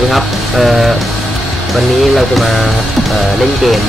วัสดีครับ เอ่อ วันนี้เราจะมาเอ่อเล่นเกม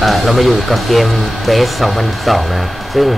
เอ่อ เรามาอยู่กับเกม Face 2012 นะครับ ซึ่ง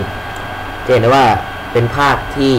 จะเห็นได้ว่าเป็นภาคที่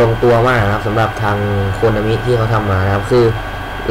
ลงตัวมากนะครับสำหรับทางโคนามิที่เขาทำมานะครับ คือ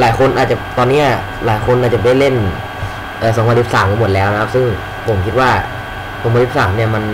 หลายคนอาจจะตอนนี้หลายคนอาจจะได้เล่น เอ่อ 2013กันหมดแล้วนะครับ ซึ่งผมคิดว่า 2013 เนี่ยมัน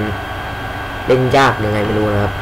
เล่นยากยังไงไม่รู้นะครับ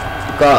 ก็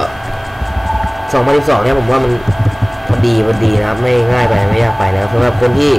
2012เนี่ยผมว่ามัน ดีพอดีนะครับไม่ง่ายไปไม่ยากไปนะครับสำหรับคนที่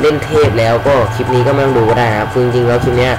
เล่นเทพแล้วก็คลิปนี้ก็ไม่ต้องดูก็ได้นะครับคือจริงๆแล้วคลิปเนี้ย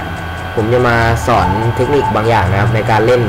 ผมจะมาสอนเทคนิคบางอย่างนะครับในการเล่น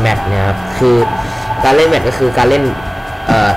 แมตช์นะครับคือการเล่นแมตช์ก็คือการเล่นเอ่อ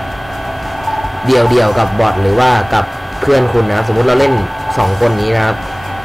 เดี่ยวเดี่ยวกับบอทหรือว่ากับเพื่อนคุณนะครับสมมุติเราเล่นสองคนนี้นะครับ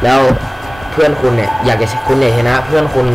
แล้วเพื่อนคุณเนี่ยอยากจะคุณเนี่ยชนะ เพื่อนคุณ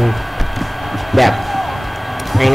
แบบ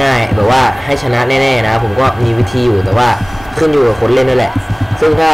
ง่ายๆแบบว่าให้ชนะแน่ๆนะครับผมก็มีวิธีอยู่แต่ว่า ขึ้นอยู่กับคนเล่นนั่นแหละ ซึ่งถ้า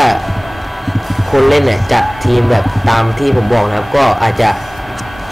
คนเล่นเนี่ยจัดทีมแบบตามที่ผมบอกนะครับ ก็อาจจะ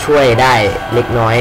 ช่วยได้เล็กน้อย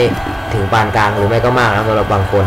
ถึงปานกลางหรือไม่ก็มากนะสำหรับบางคน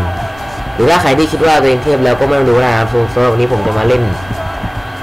หรือถ้าใครที่คิดว่าตัวเองเทียบแล้วก็ไม่ต้องดูนะครับสำหรับวันนี้ผมจะมาเล่น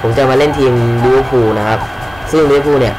ผมจะมาเล่นทีมลิเวอร์พูลนะครับ ซึ่งลิเวอร์พูลเนี่ย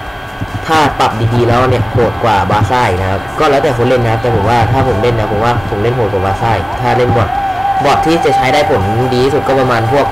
ถ้าปรับดีๆแล้วเนี่ยโหดกว่าบาซ่าอีกนะครับ ก็แล้วแต่คนเล่นนะครับ แต่ผมว่าถ้าผมเล่นนะผมว่าผมเล่นโหดกว่าบาซ่าอีกถ้าเล่นบอทบอทที่จะใช้ได้ผลดีที่สุดก็ประมาณพวก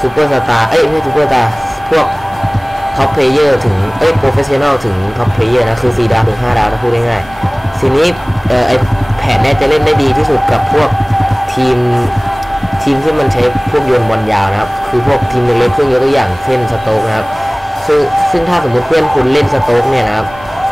ซูเปอร์สตาร์เอ้ยไม่ซูเปอร์สตาร์พวกท็อปเพลเยอร์ถึงเอ้ยโปรเฟชชั่นอลถึงท็อปเพลเยอร์นะคือ4ดาวถึง5ดาวถ้าพูดง่ายๆทีนี้เอ่อไอแผนเนี้ยจะเล่นได้ดีที่สุดกับพวกทีมทีมที่มันใช้พวกโยนบอลยาวนะครับ คือพวกทีมเล็กๆเพื่อยกตัวอย่างเช่นสโต๊กนะครับซึ่งซึ่งถ้าสมมติเพื่อนคุณเล่นสโต๊กเนี่ยนะครับ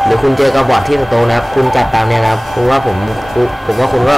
หรือคุณเจอกับบอทที่สโต๊กนะครับ คุณจัดตามเนี่ยนะครับผมว่าผมผมว่าคุณก็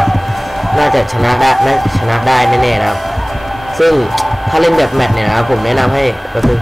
น่าจะชนะได้น่าชนะได้แน่ๆนะครับ ซึ่ง ถ้าเล่นแบบแมตช์เนี่ยนะครับผมแนะนำให้ก็คือ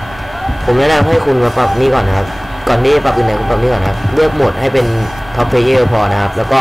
ผมแนะนำให้คุณมาปรับนี่ก่อนนะครับ ก่อนที่ปรับอื่นไหนคุณปรับนี่ก่อนนะครับ เลือกโหมดให้เป็นท็อปเพลเยอร์พอนะครับ แล้วก็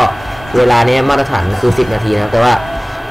เวลาเนี้ยมาตรฐานคือ 10 นาทีนะครับ แต่ว่า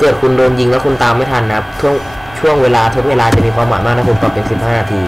เกิดคุณโดนยิงแล้วคุณตามไม่ทันนะครับช่วงช่วงเวลาทดเวลาจะมีความหมายมากนะคุณปรับเป็น 15 นาที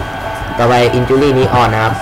ต่อไปอินจูรี่นี้ออนนะครับ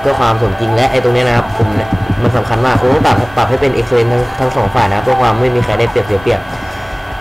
เพื่อความสมจริงและไอ้ตรงเนี้ยนะครับผมเนี่ยมันสำคัญมากคุณต้องปรับปรับให้เป็นเอ็กซ์เลนทั้งทั้งสองฝ่ายนะเพื่อความไม่มีใครได้เปรียบเสียเปรียบ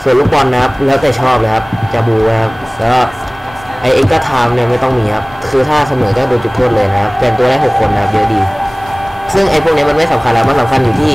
ส่วนลูกบอลนะครับแล้วแต่ชอบเลยครับจะบูนะครับแล้ว ไอเอ็กซ์ก็ไทม์เนี่ยไม่ต้องมีครับ คือถ้าเสมอก็โดนจุดโทษเลยนะครับเป็นตัวได้หกคนนะครับเยอะดี ซึ่งไอพวกนี้มันไม่สำคัญแล้วมันสำคัญอยู่ที่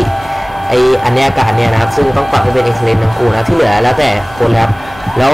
ไออันเนี้ยกับอันเนี้ยนะครับ ซึ่งต้องปรับให้เป็นเอ็กซ์เลนทั้งคู่นะที่เหลือแล้วแต่คนครับ แล้ว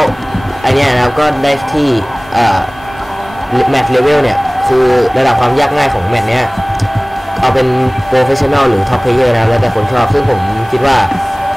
อันเนี้ยนะครับก็ได้ที่แมตช์เลเวลเนี่ยคือระดับความยากง่ายของแมตช์เนี้ยเอาเป็นโปรเฟชชั่นอลหรือท็อปเพลเยอร์นะครับแล้วแต่คนชอบ ซึ่งผมคิดว่า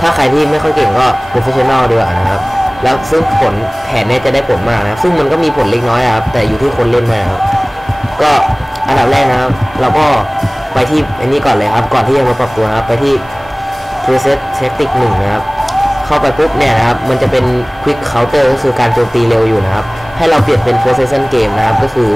ถ้าใครที่ไม่ค่อยเก่งก็ professional ดีกว่านะครับ แล้วซึ่งผลแผนเนี้จะได้ผลมากนะครับซึ่งมันก็มีผลเล็กน้อยครับแต่อยู่ที่คนเล่นมากครับก็อันดับแรกนะครับ เราก็ไปที่อันนี้ก่อนเลยครับ ก่อนที่จะมาปรับตัวนะครับ ไปที่ preset setting หนึ่งนะครับ เข้าไปปุ๊บเนี่ยนะครับ มันจะเป็น quick counter ก็คือการโจมตีเร็วอยู่นะครับ ให้เราเปลี่ยนเป็น possession game นะครับ ก็คือ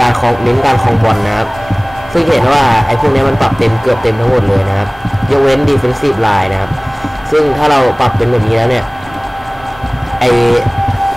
การคองเน้นการคองบอลนะครับ ซึ่งเห็นว่าไอ้พวกนี้มันปรับเต็มเกือบเต็มทั้งหมดเลยนะครับ ยกเว้น defensive line นะครับ ซึ่งถ้าเราปรับเป็นแบบนี้แล้วเนี่ย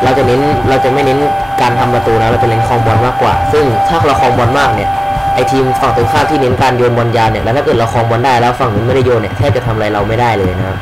เราจะเน้นเราจะไม่เน้นการทำประตูนะเราจะเน้นครองบอลมากกว่า ซึ่งถ้าเราครองบอลมากเนี่ยไอทีมฝั่งตรงข้ามที่เน้นการโยนบอลยาวเนี่ยแล้วถ้าเกิดเราครองบอลได้แล้วฝั่งนู้นไม่ได้โยนเนี่ยแทบจะทำอะไรเราไม่ได้เลยนะครับ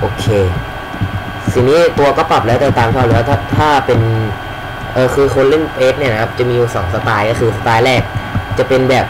โอเคทีนี้ตัวก็ปรับแล้วแต่ตามชอบแล้วถ้าถ้าเป็นเออคือคนเล่นเอสเนี่ยนะครับจะมีอยู่สองสไตล์ก็คือสไตล์แรก จะเป็นแบบ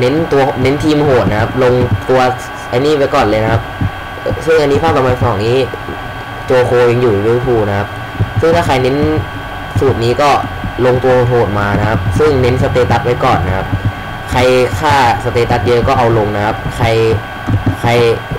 เน้นตัวเน้นทีมโหดนะครับลงตัวไอ้นี่ไปก่อนเลยนะครับซึ่งอันนี้ภาคประมาสองนี้ โจโคยังอยู่ลิเวอร์พูลนะครับ ซึ่งถ้าใครเน้นสูตรนี้ก็ลงตัวโหดมานะครับ ซึ่งเน้นสเตตัสไว้ก่อนนะครับ ใครค่าสเตตัสเยอะก็เอาลงนะครับ ใครใคร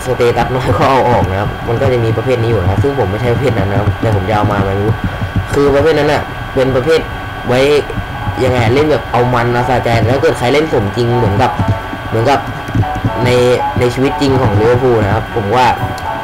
สเตตัสน้อยก็เอาออกนะครับ มันก็จะมีประเภทนี้อยู่นะครับ ซึ่งผมไม่ใช่ประเภทนั้นนะครับ แต่ผมจะเอามาไม่รู้ คือประเภทนั้นอะ เป็นประเภทไว้ยังไงเล่นแบบเอามันนะสะใจแล้วเกิดใครเล่นสมจริงเหมือนกับเหมือนกับในในชีวิตจริงของลิเวอร์พูลนะครับ ผมว่า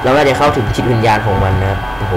เราก็จะเข้าถึงจิตวิญญาณของมันนะครับโอ้โห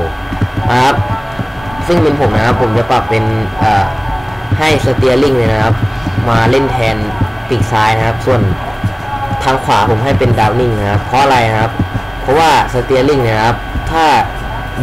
ครับซึ่งเป็นผมนะครับผมจะปรับเป็นให้สเตียริงเลยนะครับ มาเล่นแทนปีกซ้ายนะครับ ส่วนทางขวาผมให้เป็นดาวนิ่งนะครับ เพราะอะไรนะครับ เพราะว่าสเตียริงเนี่ยนะครับ ถ้า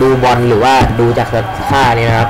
ดูบอลหรือว่าดูจากค่าเนี่นะครับ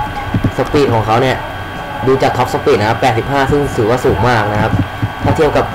สปีดของเขาเนี่ย ดูจากท็อปสปีดนะครับ 85 ซึ่งถือว่าสูงมากนะครับ ถ้าเทียบกับ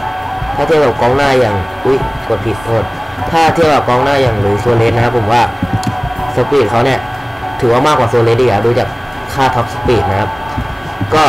ถ้าเทียบกับกองหน้าอย่าง อุ้ยกดผิดโทษ ถ้าเทียบกับกองหน้าอย่างหรือโซเลสนะครับผมว่าสปีดเขาเนี่ยถือว่ามากกว่าโซเลสดีกว่าดูจากค่าท็อปสปีดนะครับ ก็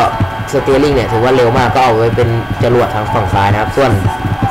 สเตียริงเนี่ยถือว่าเร็วมากก็เอาไว้เป็นจรวดทางฝั่งซ้ายนะครับ ส่วน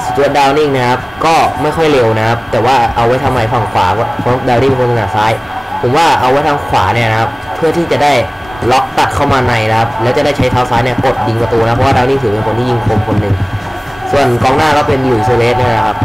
สจวตดาวนิงนะครับ ก็ไม่ค่อยเร็วนะครับ แต่ว่าเอาไว้ทำไมฝั่งขวาเพราะดาวนิงเป็นคนถนัดซ้าย ผมว่าเอาไว้ทางขวาเนี่ยนะครับ เพื่อที่จะได้ล็อกตัดเข้ามาในนะครับ แล้วจะได้ใช้เท้าซ้ายเนี่ยกดยิงประตูนะเพราะว่าดาวนิงถือเป็นคนที่ยิงคมคนหนึ่งส่วนกองหน้าก็เป็นหลุยส์โซเลสนะครับ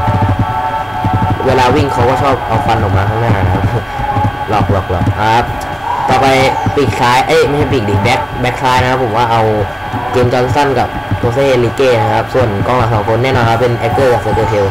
เวลาวิ่งเขาก็ชอบเอาฟันออกมาข้างหน้านะครับหลอกหลอกหลอกครับต่อไปปีกซ้ายเอ้ยไม่ใช่ปีกดิแบ็คแบ็คซ้ายนะครับผมว่าเอาเกมจอห์นสันกับโจเซ่ลิเก้นะครับส่วนกองหลังสองคนแน่นอนครับเป็นแอคเกอร์กับเซอร์เกอร์เทล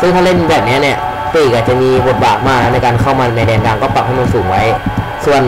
ซึ่งถ้าเล่นแบบนี้เนี่ยปีกอาจจะมีบทบาทมากในการเข้ามาในแดนกลางก็ปรับให้มันสูงไว้ ส่วน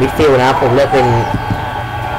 มิดฟิลด์นะครับผมเลือกเป็น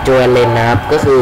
โจเอเลนนะครับก็คือ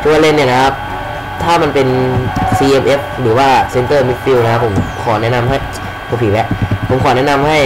โจเอเลนเนี่ยนะครับถ้ามันเป็น CMF หรือว่า Center Midfield นะครับผมขอแนะนำให้ ผมผีแวะผมขอแนะนำให้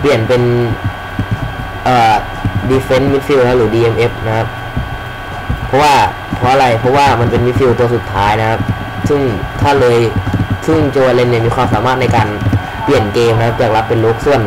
เปลี่ยนเป็นเอ่อ Defense Midfield นะหรือ DMF นะครับ เพราะว่าเพราะอะไรเพราะว่ามันเป็นมิดฟิลด์ตัวสุดท้ายนะครับ ซึ่งถ้าเลยซึ่งโจเลนเนี่ยมีความสามารถในการเปลี่ยนเกมนะครับจากรับเป็นลุกส่วน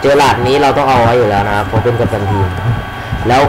เจอหลาดนี้เราต้องเอาไว้อยู่แล้วนะครับเพราะเป็นกัปตันทีม แล้ว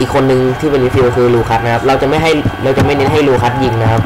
อีกคนหนึ่งที่เป็นมิดฟิลด์คือลูคัสนะครับ เราจะไม่ให้เราจะไม่เน้นให้ลูคัสยิงนะครับ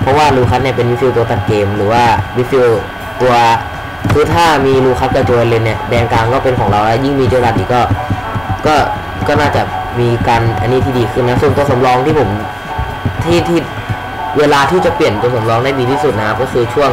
เพราะว่าลูคัสเนี่ยเป็นมิดฟิลด์ตัวตัดเกม หรือว่ามิดฟิลด์ ตัวคือถ้ามีลูคัสกับโจเลนเนี่ยแดนกลางก็เป็นของเราแล้วยิ่งมีเจอหลาดอีกก็ก็ก็น่าจะมีการอันนี้ที่ดีขึ้นนะส่วนตัวสำรองที่ผมที่ที่เวลาที่จะเปลี่ยนตัวสำรองได้ดีที่สุดนะครับก็คือช่วง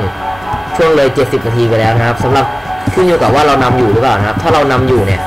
ช่วงเลย 70 นาทีไปแล้วนะครับสำหรับขึ้นอยู่กับว่าเรานำอยู่หรือเปล่านะครับ ถ้าเรานำอยู่เนี่ย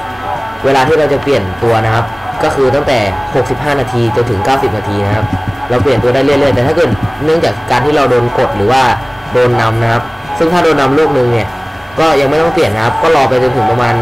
เวลาที่เราจะเปลี่ยนตัวนะครับ ก็คือตั้งแต่ 65 นาทีจนถึง 90 นาทีนะครับ เราเปลี่ยนตัวได้เรื่อยๆแต่ถ้าเกิดเนื่องจากการที่เราโดนกดหรือว่าโดนนำนะครับ ซึ่งถ้าโดนนำลูกหนึ่งเนี่ย ก็ยังไม่ต้องเปลี่ยนนะครับ ก็รอไปจนถึงประมาณ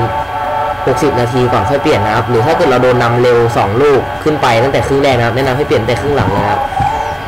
60 นาทีก่อนค่อยเปลี่ยนนะครับ หรือถ้าเกิดเราโดนนำเร็ว 2 ลูกขึ้นไปตั้งแต่ครึ่งแรกนะครับ แนะนำให้เปลี่ยนแต่ครึ่งหลังเลยนะครับ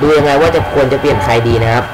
ดูยังไงว่าจะควรจะเปลี่ยนใครดีนะครับ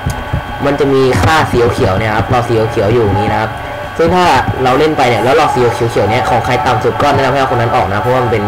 มันจะมีค่าสีเขียวเนี่ยครับรอสีเขียวอยู่นี้นะครับ ซึ่งถ้าเราเล่นไปเนี่ย แล้วรอสีเขียวๆเนี่ยของใครต่ำสุดก็แนะนำให้เอาคนนั้นออกนะ เพราะว่ามันเป็น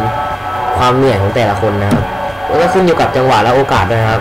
ความเหนื่อยของแต่ละคนนะครับแล้วก็ขึ้นอยู่กับจังหวะและโอกาสนะครับ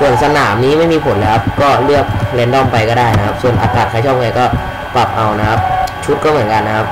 ส่วนสนามนี้ไม่มีผลแล้วครับ ก็เลือกเรนดอมไปก็ได้นะครับ ส่วนอากาศใครชอบไงก็ปรับเอานะครับ ชุดก็เหมือนกันนะครับ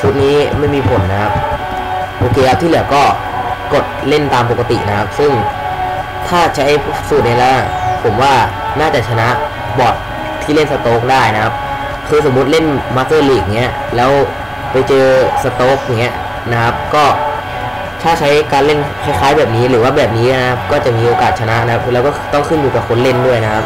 ชุดนี้ไม่มีผลนะครับ โอเคครับที่เหลือก็กดเล่นตามปกตินะครับ ซึ่งถ้าใช้สูตรนี้แล้วผมว่าน่าจะชนะบอทที่เล่นสโต๊กได้นะครับ คือสมมุติเล่นมาสเตอร์ลีกเงี้ยแล้วไปเจอสโต๊กเงี้ยนะครับ ก็ ถ้าใช้การเล่นคล้ายๆแบบนี้หรือว่าแบบนี้นะครับก็จะมีโอกาสชนะนะครับแล้วก็ต้องขึ้นอยู่กับคนเล่นด้วยนะครับ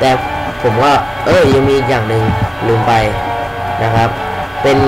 แต่ผมว่าเออยังมีอีกอย่างหนึ่งลืมไปนะครับ เป็น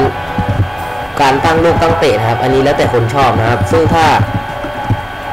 การตั้งลูกตั้งเตะนะครับ อันนี้แล้วแต่คนชอบนะครับ ซึ่งถ้า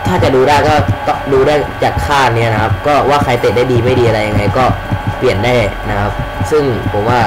ถ้าจะดูได้ก็ดูได้จากค่าเนี้ยนะครับ ก็ว่าใครเตะได้ดีไม่ดีอะไรยังไง ก็เปลี่ยนได้นะครับ ซึ่งผมว่า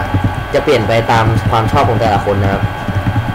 จะเปลี่ยนไปตามความชอบของแต่ละคนนะครับ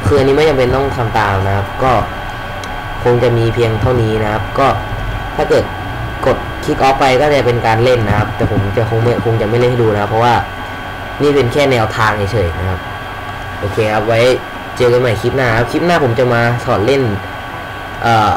คืออันนี้ไม่จำเป็นต้องทำตามนะครับ ก็ คงจะมีเพียงเท่านี้นะครับ ก็ถ้าเกิดกดคลิกออฟไปก็จะเป็นการเล่นนะครับ แต่ผมจะคงไม่คงจะไม่เล่นให้ดูนะครับเพราะว่านี่เป็นแค่แนวทางเฉยๆนะครับ โอเคครับไว้เจอกันใหม่คลิปหน้าครับ คลิปหน้าผมจะมาสอนเล่นเอ่อ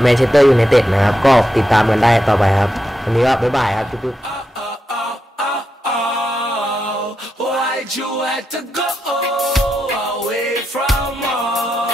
แมนเชสเตอร์ยูไนเต็ดนะครับ ก็ติดตามกันได้ต่อไปครับวันนี้ก็บ๊ายบายครับจุ๊บ you have to go away from home?